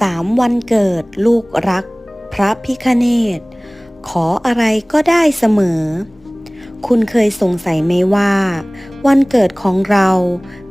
สามวันเกิดลูกรัก พระพิคเนตขออะไรก็ได้เสมอ คุณเคยสงสัยไหมว่า วันเกิดของเรา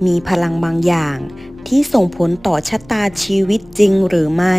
มีพลังบางอย่างที่ส่งผลต่อชะตาชีวิตจริงหรือไม่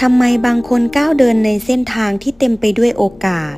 ทำไมบางคนก้าวเดินในเส้นทางที่เต็มไปด้วยโอกาส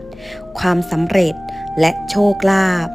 ความสำเร็จและโชคลาภ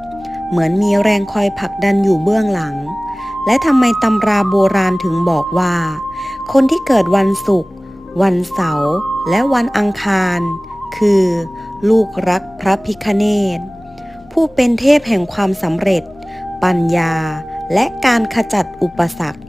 เหมือนมีแรงคอยผลักดันอยู่เบื้องหลัง และทำไมตำราโบราณถึงบอกว่า คนที่เกิดวันศุกร์วันเสาร์และวันอังคาร คือ ลูกรักพระพิคเนตผู้เป็นเทพแห่งความสำเร็จ ปัญญา และการขจัดอุปสรรค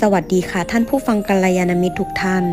สวัสดีค่ะท่านผู้ฟังกัลยาณมิตรทุกท่าน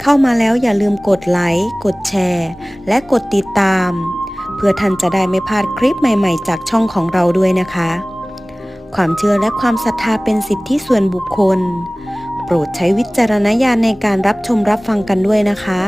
เข้ามาแล้วอย่าลืมกดไลค์กดแชร์ และกดติดตาม เพื่อท่านจะได้ไม่พลาดคลิปใหม่ๆ จากช่องของเราด้วยนะคะ ความเชื่อและความศรัทธาเป็นสิทธิส่วนบุคคล โปรดใช้วิจารณญาณในการรับชมรับฟังกันด้วยนะคะ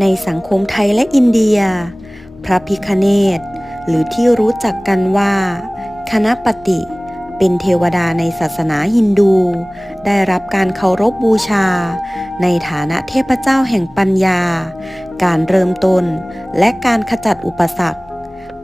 ในสังคมไทยและอินเดีย พระพิคเนตหรือที่รู้จักกันว่า คณะปฏิเป็นเทวดาในศาสนาฮินดู ได้รับการเคารพบบูชา ในฐานะเทพเจ้าแห่งปัญญา การเริ่มต้น และการขจัดอุปสรรค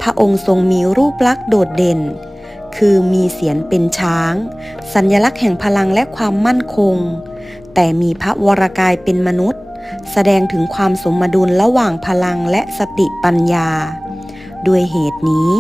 พระองค์ทรงมีรูปลักษณ์โดดเด่น คือมีเสียนเป็นช้าง สัญลักษณ์แห่งพลังและความมั่นคง แต่มีพระวรกายเป็นมนุษย์ แสดงถึงความสมดุลระหว่างพลังและสติปัญญา ด้วยเหตุนี้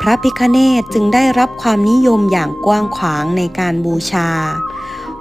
พระพิคเนตจึงได้รับความนิยมอย่างกว้างขวางในการบูชา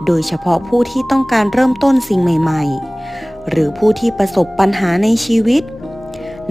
โดยเฉพาะผู้ที่ต้องการเริ่มต้นสิ่งใหม่ ๆ หรือผู้ที่ประสบปัญหาในชีวิต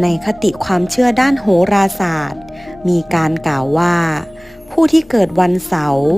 ในคติความเชื่อด้านโหราศาสตร์ มีการกล่าวว่า ผู้ที่เกิดวันเสาร์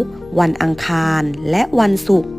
วันอังคารและวันศุกร์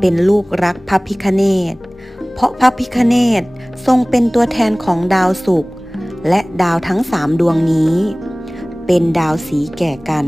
เป็นลูกรักพระพิคเนตเพราะพระพิคเนตทรงเป็นตัวแทนของดาวศุกร์และดาวทั้งสามดวงนี้ เป็นดาวสีแก่กัน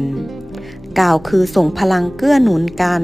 กล่าวคือส่งพลังเกื้อหนุนกัน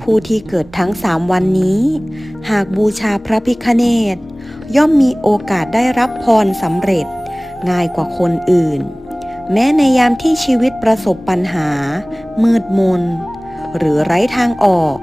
ผู้ที่เกิดทั้งสามวันนี้ หากบูชาพระพิคเนตย่อมมีโอกาสได้รับพรสำเร็จง่ายกว่าคนอื่น แม้ในยามที่ชีวิตประสบปัญหา มืดมน หรือไร้ทางออก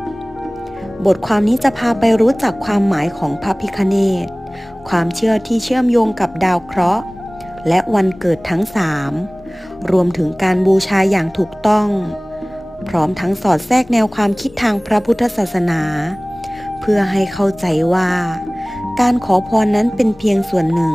บทความนี้จะพาไปรู้จักความหมายของพระพิคเนตความเชื่อที่เชื่อมโยงกับดาวเคราะห์ และวันเกิดทั้งสามรวมถึงการบูชาอย่างถูกต้อง พร้อมทั้งสอดแทรกแนวความคิดทางพระพุทธศาสนา เพื่อให้เข้าใจว่า การขอพรนั้นเป็นเพียงส่วนหนึ่ง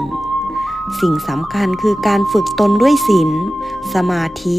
สิ่งสำคัญคือการฝึกตนด้วยศีล สมาธิ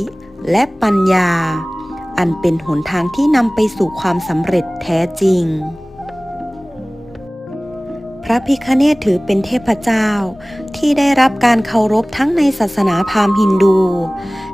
และปัญญา อันเป็นหนทางที่นำไปสู่ความสำเร็จแท้จริง พระพิคเนตถือเป็นเทพเจ้า ที่ได้รับการเคารพทั้งในศาสนาพราหมณ์ฮินดู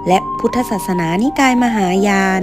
และพุทธศาสนานิกายมหายาน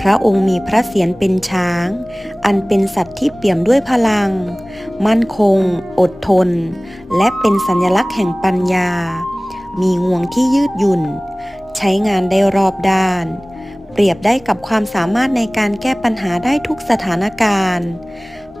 พระองค์มีพระเศียรเป็นช้าง อันเป็นสัตว์ที่เปี่ยมด้วยพลัง มั่นคง อดทน และเป็นสัญลักษณ์แห่งปัญญา มีงวงที่ยืดหยุ่น ใช้งานได้รอบด้าน เปรียบได้กับความสามารถในการแก้ปัญหาได้ทุกสถานการณ์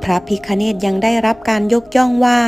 พระพิคเนตยังได้รับการยกย่องว่า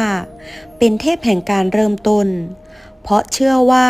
เป็นเทพแห่งการเริ่มต้น เพราะเชื่อว่า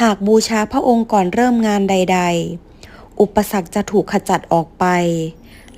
หากบูชาพระองค์ก่อนเริ่มงานใด ๆ อุปสรรคจะถูกขจัดออกไป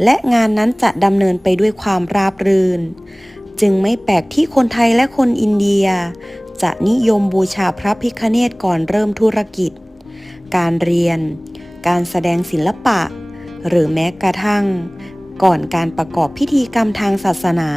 และงานนั้นจะดำเนินไปด้วยความราบรื่น จึงไม่แปลกที่คนไทยและคนอินเดีย จะนิยมบูชาพระพิคเนตก่อนเริ่มธุรกิจ การเรียน การแสดงศิลปะ หรือแม้กระทั่ง ก่อนการประกอบพิธีกรรมทางศาสนา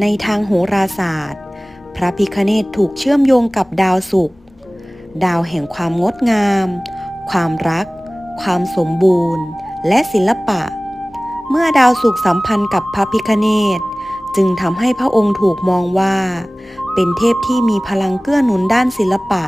ในทางโหราศาสตร์ พระพิคเนตถูกเชื่อมโยงกับดาวศุกร์ดาวแห่งความงดงาม ความรัก ความสมบูรณ์ และศิลปะ เมื่อดาวศุกสัมพันธ์กับพระพิคเนตจึงทำให้พระองค์ถูกมองว่า เป็นเทพที่มีพลังเกื้อหนุนด้านศิลปะ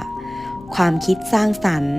ความคิดสร้างสรรค์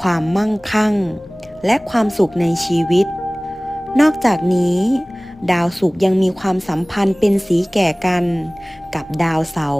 ความมั่งคั่ง และความสุขในชีวิต นอกจากนี้ ดาวศุกยังมีความสัมพันธ์เป็นสีแก่กัน กับดาวเสา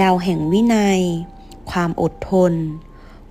ดาวแห่งวินัย ความอดทน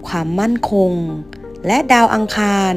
ความมั่นคง และดาวอังคาร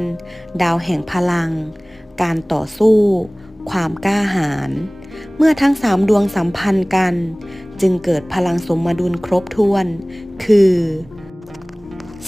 ดาวแห่งพลัง การต่อสู้ ความกล้าหาญ เมื่อทั้งสามดวงสัมพันธ์กัน จึงเกิดพลังสมดุลครบถ้วน คือ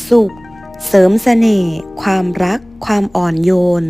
สุข เสริมเสน่ห์ ความรัก ความอ่อนโยน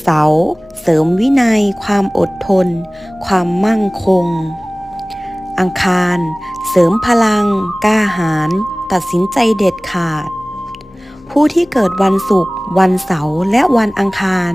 เสา เสริมวินัย ความอดทน ความมั่งคง อังคาร เสริมพลัง กล้าหาญ ตัดสินใจเด็ดขาด ผู้ที่เกิดวันศุกร์วันเสาร์และวันอังคาร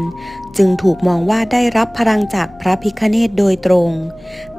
จึงถูกมองว่าได้รับพลังจากพระพิคเนตโดยตรง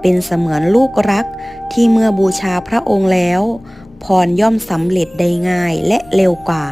เป็นเสมือนลูกรักที่เมื่อบูชาพระองค์แล้ว พรย่อมสำเร็จได้ง่ายและเร็วกว่า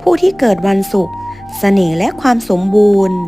ผู้ที่เกิดวันศุกร์เสน่ห์และความสมบูรณ์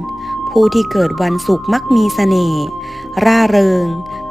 ผู้ที่เกิดวันศุกร์มักมีเสน่ห์ร่าเริง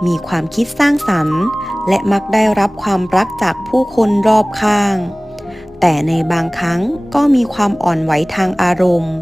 มีความคิดสร้างสรรค์ และมักได้รับความรักจากผู้คนรอบข้าง แต่ในบางครั้งก็มีความอ่อนไหวทางอารมณ์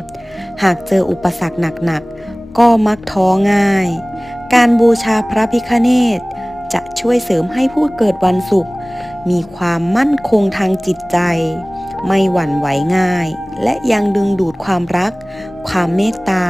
หากเจออุปสรรคหนักๆ ก็มักท้อง่าย การบูชาพระพิฆเนศจะช่วยเสริมให้ผู้เกิดวันศุกร์มีความมั่นคงทางจิตใจ ไม่หวั่นไหวง่าย และยังดึงดูดความรัก ความเมตตา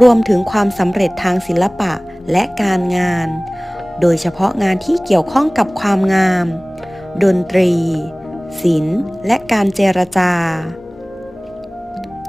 รวมถึงความสำเร็จทางศิลปะและการงาน โดยเฉพาะงานที่เกี่ยวข้องกับความงาม ดนตรี ศิลและการเจรจา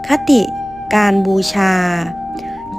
คติการบูชา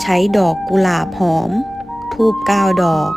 ใช้ดอกกุหลาบหอม ทูบเก้าดอก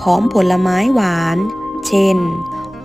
พร้อมผลไม้หวาน เช่น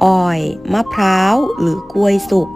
อ้อย มะพร้าว หรือกล้วยสุก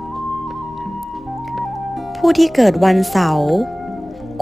ผู้ที่เกิดวันเสาร์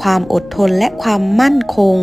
ความอดทนและความมั่นคง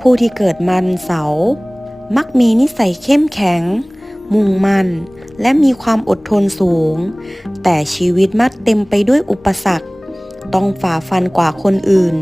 ผู้ที่เกิดมันเสาร์มักมีนิสัยเข้มแข็ง มุ่งมั่น และมีความอดทนสูง แต่ชีวิตมักเต็มไปด้วยอุปสรรค ต้องฝ่าฟันกว่าคนอื่น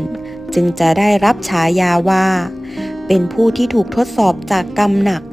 จึงจะได้รับฉายาว่า เป็นผู้ที่ถูกทดสอบจากกรรมหนัก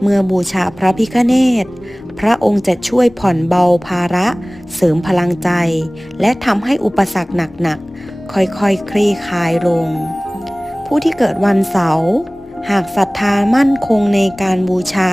เมื่อบูชาพระพิฆเนศพระองค์จะช่วยผ่อนเบาภาระ เสริมพลังใจ และทำให้อุปสรรคหนักๆ ค่อยๆคคลี่คลายลง ผู้ที่เกิดวันเสาร์หากศรัทธามั่นคงในการบูชา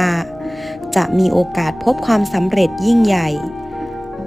จะมีโอกาสพบความสำเร็จยิ่งใหญ่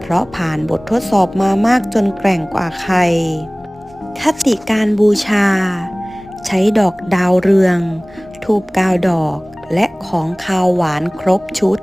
เพราะผ่านบททดสอบมามากจนแกร่งกว่าใคร คติการบูชา ใช้ดอกดาวเรือง ทูบกาวดอกและของคาวหวานครบชุด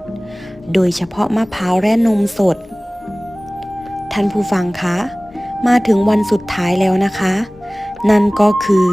โดยเฉพาะมะพร้าวและนมสด ท่านผู้ฟังคะ มาถึงวันสุดท้ายแล้วนะคะ นั่นก็คือ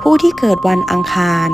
ผู้ที่เกิดวันอังคาร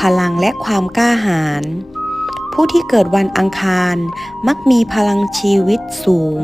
พลังและความกล้าหาญ ผู้ที่เกิดวันอังคาร มักมีพลังชีวิตสูง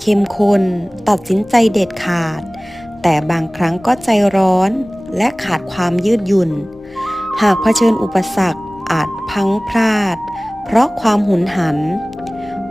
เข้มข้นตัดสินใจเด็ดขาด แต่บางครั้งก็ใจร้อนและขาดความยืดหยุ่น หากเผชิญอุปสรรคอาจพังพลาด เพราะความหุนหัน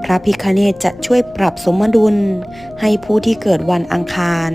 พระพิคเนตจะช่วยปรับสมดุล ให้ผู้ที่เกิดวันอังคาร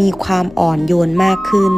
มีความอ่อนโยนมากขึ้น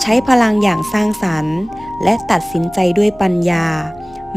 ใช้พลังอย่างสร้างสรรค์ และตัดสินใจด้วยปัญญา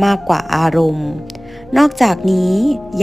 มากกว่าอารมณ์ นอกจากนี้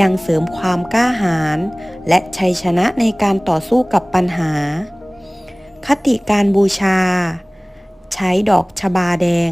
ยังเสริมความกล้าหาญและชัยชนะในการต่อสู้กับปัญหา คติการบูชา ใช้ดอกชบาแดง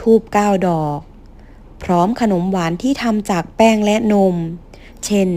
ทูบเก้าดอก พร้อมขนมหวานที่ทำจากแป้งและนม เช่น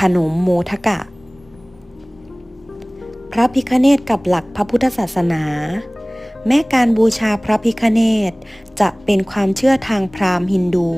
ขนมโมทกะ พระพิคเนตกับหลักพระพุทธศาสนา แม้การบูชาพระพิคเนตจะเป็นความเชื่อทางพราหมณ์ฮินดู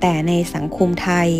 แต่ในสังคมไทย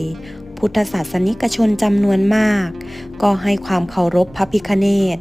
พุทธศาสนิกชนจำนวนมาก ก็ให้ความเคารพพระพิคเนต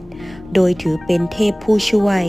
โดยถือเป็นเทพผู้ช่วย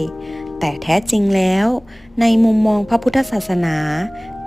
แต่แท้จริงแล้ว ในมุมมองพระพุทธศาสนา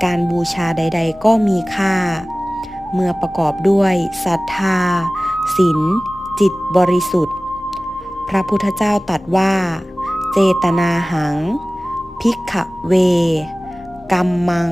การบูชาใด ๆ ก็มีค่า เมื่อประกอบด้วยศรัทธาศีลจิตบริสุทธิ์ พระพุทธเจ้าตรัสว่า จตนาหัง พิกขเว กัมมัง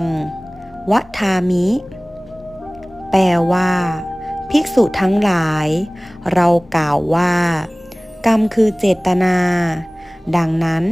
วัทามิ แปลว่า ภิกษุทั้งหลาย เรากล่าวว่า กรรมคือเจตนา ดังนั้น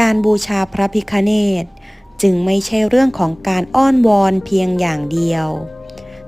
การบูชาพระพิคเนตจึงไม่ใช่เรื่องของการอ้อนวอนเพียงอย่างเดียว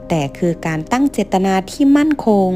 แต่คือการตั้งเจตนาที่มั่นคง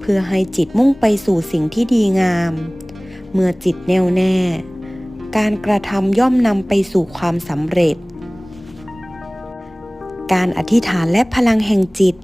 เพื่อให้จิตมุ่งไปสู่สิ่งที่ดีงาม เมื่อจิตแน่วแน่ การกระทำย่อมนำไปสู่ความสำเร็จ การอธิษฐานและพลังแห่งจิต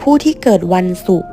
ผู้ที่เกิดวันศุกร์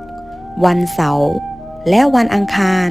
วันเสาร์และวันอังคาร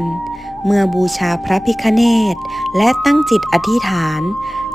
เมื่อบูชาพระพิคเนตและตั้งจิตอธิษฐาน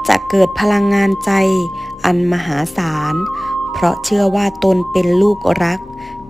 จะเกิดพลังงานใจ อันมหาศาล เพราะเชื่อว่าตนเป็นลูกรัก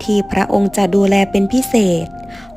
ที่พระองค์จะดูแลเป็นพิเศษ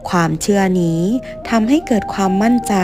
ความเชื่อนี้ทำให้เกิดความมั่นใจ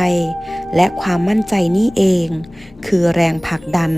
และความมั่นใจนี้เอง คือแรงผลักดัน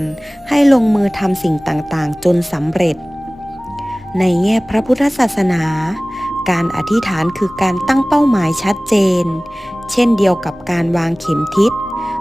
ให้ลงมือทำสิ่งต่างๆ จนสำเร็จ ในแง่พระพุทธศาสนา การอธิษฐานคือการตั้งเป้าหมายชัดเจน เช่นเดียวกับการวางเข็มทิศ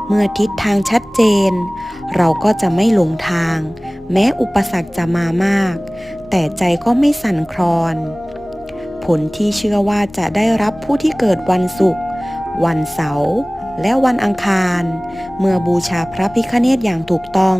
เมื่อทิศทางชัดเจน เราก็จะไม่หลงทาง แม้อุปสรรคจะมามาก แต่ใจก็ไม่สั่นคลอน ผลที่เชื่อว่าจะได้รับผู้ที่เกิดวันศุกร์วันเสาร์และวันอังคาร เมื่อบูชาพระพิฆเนศอย่างถูกต้อง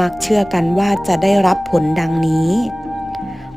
มักเชื่อกันว่าจะได้รับผลดังนี้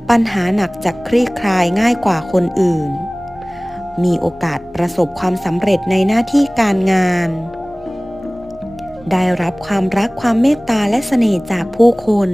ปัญหาหนักจะคลี่คลายง่ายกว่าคนอื่น มีโอกาสประสบความสำเร็จในหน้าที่การงาน ได้รับความรักความเมตตาและเสน่ห์จากผู้คน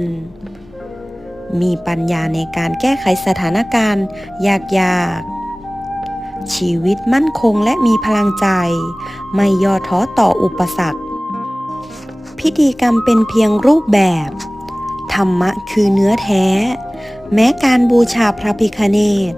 มีปัญญาในการแก้ไขสถานการณ์ ยากๆ ชีวิตมั่นคงและมีพลังใจ ไม่ย่อท้อต่ออุปสรรค พิธีกรรมเป็นเพียงรูปแบบ ธรรมะคือเนื้อแท้ แม้การบูชาพระพิคเนต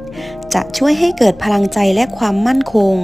จะช่วยให้เกิดพลังใจและความมั่นคง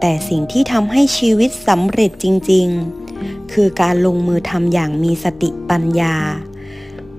แต่สิ่งที่ทำให้ชีวิตสำเร็จจริง ๆ คือการลงมือทำอย่างมีสติปัญญา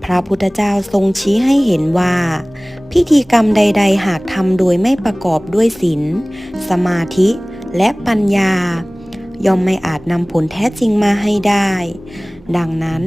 พระพุทธเจ้าทรงชี้ให้เห็นว่า พิธีกรรมใด ๆ หากทำโดยไม่ประกอบด้วยศีลสมาธิและปัญญา ย่อมไม่อาจนำผลแท้จริงมาให้ได้ ดังนั้น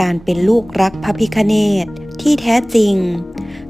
การเป็นลูกรักพระพิคเนตที่แท้จริง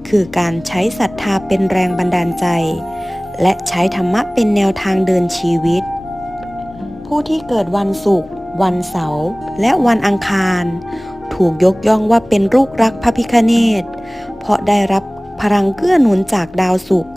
คือการใช้ศรัทธาเป็นแรงบันดาลใจ และใช้ธรรมะเป็นแนวทางเดินชีวิต ผู้ที่เกิดวันศุกร์วันเสาร์และวันอังคาร ถูกยกย่องว่าเป็นลูกรักพระพิคเนตเพราะได้รับพลังเกื้อหนุนจากดาวศุกร์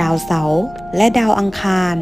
ดาวเสาร์และดาวอังคาร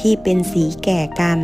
ที่เป็นสีแก่กัน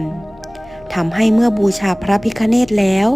ทำให้เมื่อบูชาพระพิคเนตแล้ว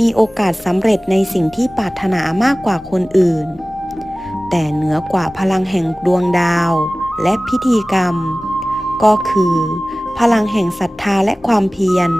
มีโอกาสสำเร็จในสิ่งที่ปรารถนามากกว่าคนอื่น แต่เหนือกว่าพลังแห่งดวงดาวและพิธีกรรม ก็คือ พลังแห่งศรัทธาและความเพียร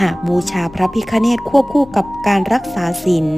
หากบูชาพระพิคเนตควบคู่กับการรักษาศีล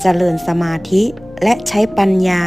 เจริญสมาธิและใช้ปัญญา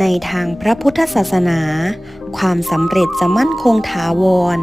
ในทางพระพุทธศาสนา ความสำเร็จจะมั่นคงถาวร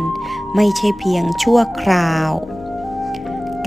ไม่ใช่เพียงชั่วคราว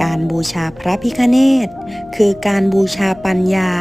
การบูชาพระพิคเนตคือการบูชาปัญญา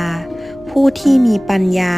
ผู้ที่มีปัญญา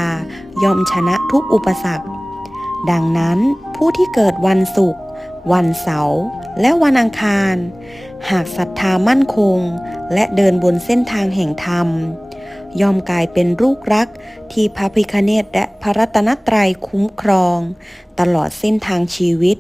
ยอมชนะทุกอุปสรรค ดังนั้นผู้ที่เกิดวันศุกร์วันเสาร์ และวันอังคาร หากศรัทธามั่นคง และเดินบนเส้นทางแห่งธรรม ย่อมกลายเป็นลูกรักที่พระพิคเนตและพระรัตนตรัยคุ้มครอง ตลอดเส้นทางชีวิต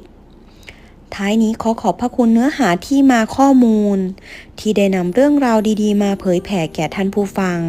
ท้ายนี้ขอขอบพระคุณเนื้อหาที่มาข้อมูล ที่ได้นำเรื่องราวดีๆ มาเผยแผ่แก่ท่านผู้ฟัง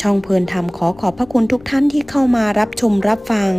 ช่องเพลินธรรมขอขอบพระคุณทุกท่านที่เข้ามารับชมรับฟัง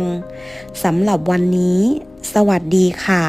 สำหรับวันนี้ สวัสดีค่ะ